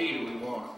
tea do we want?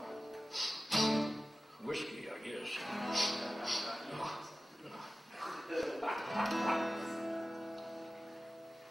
Whiskey, I guess.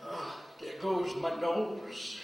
Ah, there goes my nose.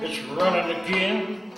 It's running again.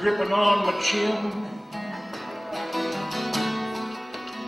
Dripping on my chin.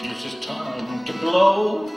This is time to blow.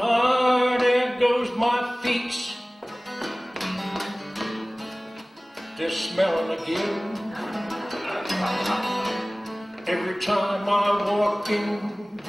Ah, there goes my feet. They're smelling again. Every time I walk in,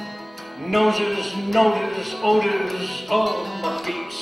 noses, noses, odors of my feet.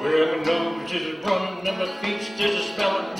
Where my nose is running and my feet is smelling.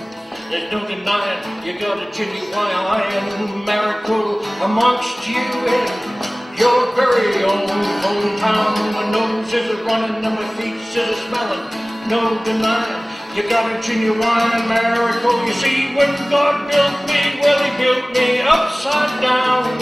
There's no denying you got a genuine miracle amongst you and your very own hometown. My nose is running and my feet is smelling. No denying you got a genuine miracle. You see, when God built me, well, He built me upside down.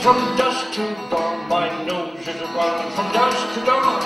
From dusk to dawn, my nose is running. From dusk to dawn,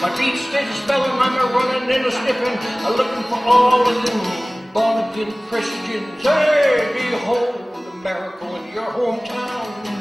my feet stay spelling. I'm a running and a sniffing, a looking for all the them born again Christians. Hey, behold the miracle in your hometown.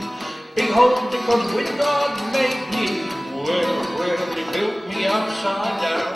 Behold, because when God made me, well, well, He built me upside down.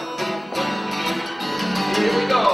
Here we go.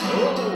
Oh.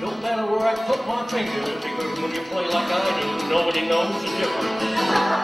Don't matter where I put my fingers, because when you play like I do, nobody knows the difference.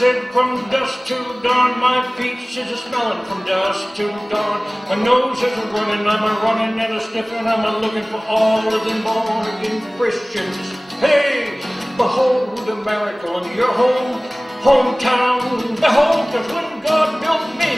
Said from dusk to dawn, my feet is a smelling from dusk to dawn. My nose is a running, I'm a running and a sniffing, I'm a looking for all of them born again Christians. Hey, behold the miracle in your home, hometown. Behold, because when God built me,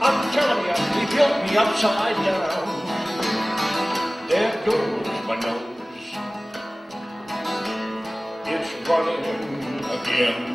I'm telling you, He built me upside down. There goes my nose. It's running again.